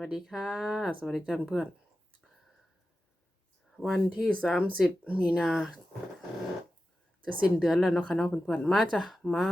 วัสดีค่ะ สวัสดีจ้าเพื่อน วันที่สามสิบมีนา จะสิ้นเดือนแล้วเนาะค่ะเนาะเพื่อนๆมาจ้ะมา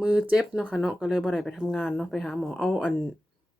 มือเจ็บเนาะค่ะเนาะก็เลยบ่ได้ไปทำงานเนาะไปหาหมอเอาอัน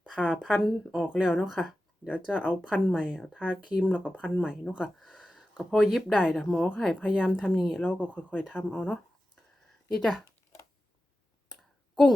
ผ่าพันออกแล้วเนาะค่ะ เดี๋ยวจะเอาพันใหม่เอาทาครีมแล้วก็พันใหม่เนาะค่ะ ก็พอยิบได้นะหมอก็ให้พยายามทำอย่างนี้ยเราก็ค่อย ๆทำเอาเนาะนี่จ้ะกุ้ง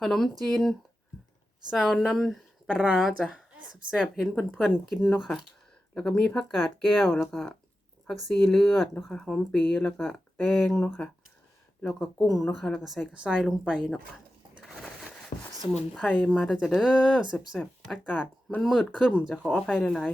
ขนมจีน ซาวน้ำปลาจ้ะแซ่บเห็นเพื่อนๆกินเนาะค่ะ แล้วก็มีผักกาดแก้วแล้วก็ผักซีเลือดเนาะค่ะหอมปีแล้วก็แตงเนาะค่ะ แล้วก็กุ้งเนาะค่ะ แล้วก็ใส่กระไซลงไปเนาะสมุนไพรมาแต่จะเด้อแซ่บๆอากาศมันมืดครึ้มจะขออภัยหลาย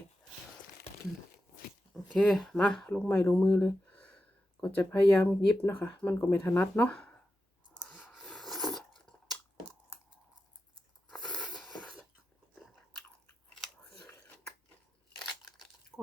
ๆโอเคมาลงไม้ลงมือเลย ก็จะพยายามยิบนะคะ มันก็ไม่ถนัดเนาะ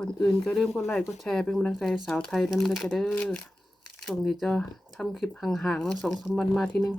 ก่อนอื่นก็เริ่มกดไลค์กดแชร์เป็นกำลังใจสาวไทยนั่นเลยจะเด้อช่วงนี้จะทำคลิปห่างๆแล้วสองสามวันมาทีนึง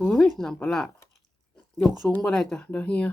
อุ้ยน้ำปลาร้ายกสูงบ่ได้จ้ะเดี๋ยวเฮีย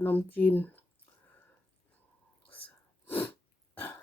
ขนมจีน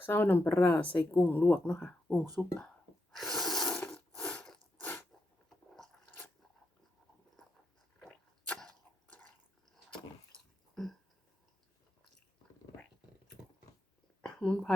เศร้าน้ำปลาใส่กุ้งลวกเนาะค่ะกุ้งซุปมุนไพร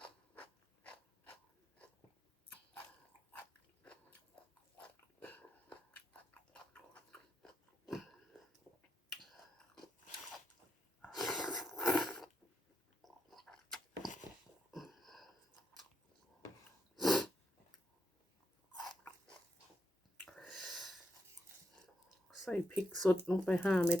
ใส่พริกสดลงไปห้าเม็ด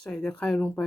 ใส่ตะไคร้ลงไป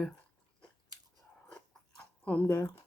หอมแดง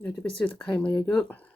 เดี๋ยวจะไปซื้อตะไคร้มาเยอะๆ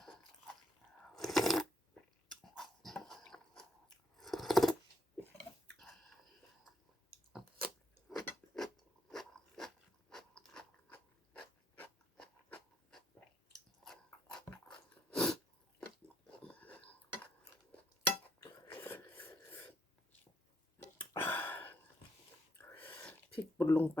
พริกป่นลงไป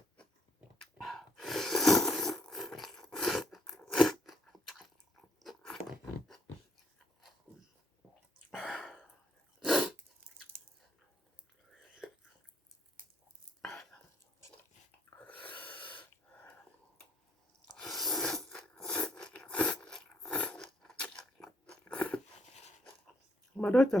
มาด้วยจ้ะ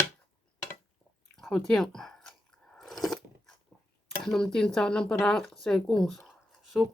ข้าวเที่ยงขนมจีนซาวน้ำปลาใส่กุ้งซุป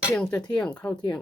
เที่ยงจะเที่ยงข้าวเที่ยง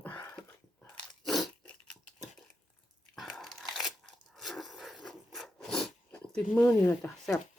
ติดมือนี่แหละจ้ะแซ่บ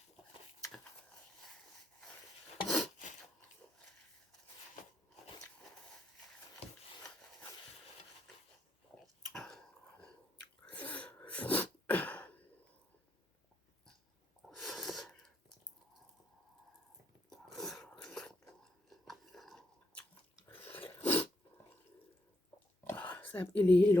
แซบอีลีโล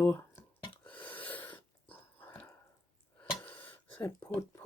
แซบโพดโพ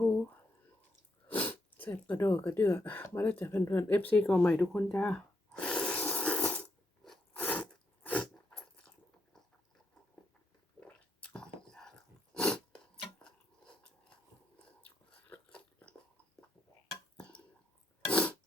แซบกระโดดกระเดือมาแล้วจ้ะเพื่อนๆ FC ก่อใหม่ทุกคนจ้า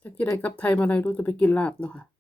จะกินอะไรกับไทยมาอะไรรู้จะไปกินลาบเนาะค่ะ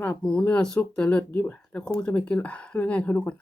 ลาบหมูเนื้อซุปแต่เลือดยิบแต่คงจะไปกินเรื่องไงเขาดูก่อน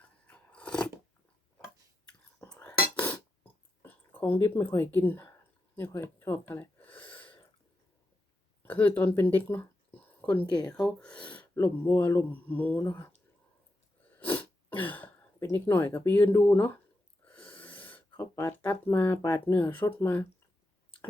ของดิบไม่ค่อยกิน ไม่ค่อยชอบอะไร คือตอนเป็นเด็กเนาะคนแก่เขาหล่มวัวหล่มหมูเนาะเป็นนิดหน่อยก็ไปยืนดูเนาะเขาปาดตับมาปาดเนื้อสดมา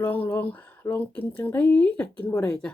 ลองลองลองกินจังได้อยากกินบ่ได้จ้ะ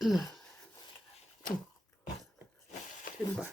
ขึ้นปะ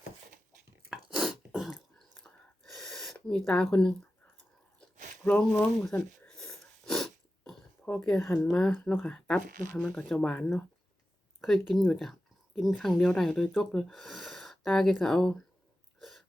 มีตาคนหนึ่งร้องร้องสันพอแกหันมาเนาะค่ะ ตับเนาะค่ะมันก็จะหวานเนาะเคยกินอยู่จ้ะกินครั้งเดียวได้เลยจบเลย ตาแกก็เอา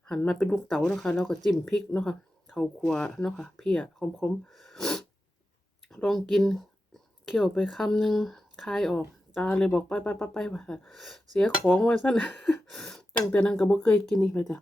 หันมาเป็นลูกเต๋าเนาะค่ะแล้วก็จิ้มพริกเนาะค่ะเข้าครัวเนาะค่ะเพียคมๆลองกินเคี่ยวไปคำหนึ่งคายออก ตาเลยบอกไปไปไปไปเสียของไว่าสั้นตั้งแต่นั้นก็บ่เคยกินอีกเลยจ้ะ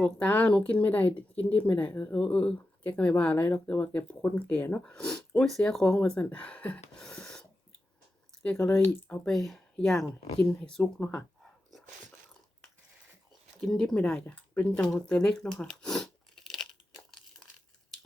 บอกตาหนูกินไม่ได้กินดิบไม่ได้เออเออเออแกก็ไม่ว่าอะไรหรอกแต่ว่าแกคนแก่เนาะอุ้ยเสียของไว่าสั้นแกก็เลยเอาไปย่างกินให้สุกเนาะค่ะ กินดิบไม่ได้จ้ะเป็นจังแต่เล็กเนาะค่ะ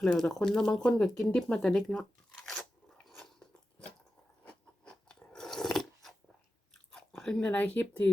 แล้วแต่คนเนาะบางคนก็กินดิบมาแต่เล็กเนาะ เป็นในไลฟ์คลิปที่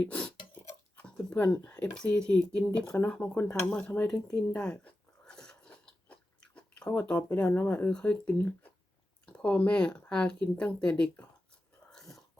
เพื่อนๆเอฟซีที่กินดิบกันเนาะบางคนถามว่าทำไมถึงกินได้ เขาก็ตอบไปแล้วนะว่าเออเคยกิน พ่อแม่พากินตั้งแต่เด็ก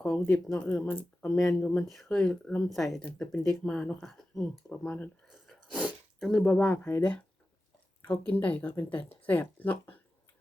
ของดิบเนาะเออมันก็แมนอยู่มันเคยลำใส่ตั้งแต่เป็นเด็กมาเนาะค่ะ อืมประมาณนั้นก็ไม่บ้าว่าไผเด้เขากินได้ก็เป็นแต่แสบเนาะ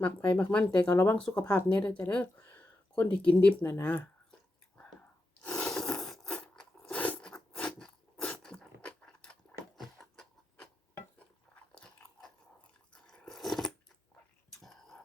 มักไผมักมันแต่ก็ระวังสุขภาพเนี่ยเด้อจะเด้อคนที่กินดิบนะนะ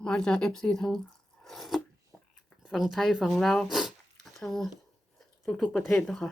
มาจากเอฟซีทั้งฝั่งไทยฝั่งลาทั้งทุกๆประเทศเนะคะ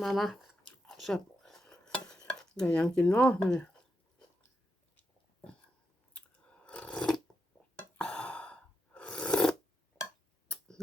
มามาแซ่บเดี๋ยวยังกินเนาะนี่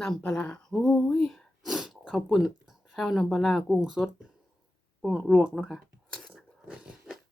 น้ำปลาโอ้ยข้าวปุ่นข้าวน้ำปลากุ้งสดกุ้งลวกนะคะ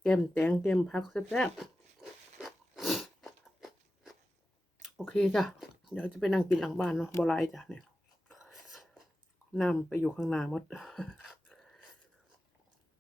แกมแตงแกมผักแซ่บๆ โอเคจ้ะ เดี๋ยวจะไปนั่งกินหลังบ้านเนาะบอไลายจ้ะเนี่ยน้ำไปอยู่ข้างหน้าหมด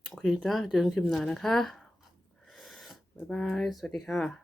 โอเคจ้ะเจอกันคลิปหน้านะคะ บ๊ายบาย สวัสดีค่ะ